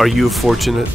Are you fortunate?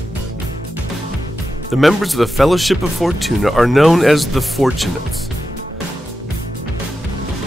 The members of the Fellowship of Fortuna are known as the Fortunates.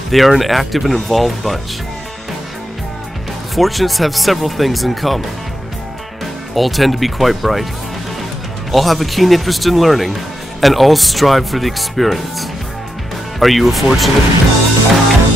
They are an active and involved bunch. The Fortunates have several things in common. All tend to be quite bright, all have a keen interest in learning, and all strive for the experience. Are you a fortunate?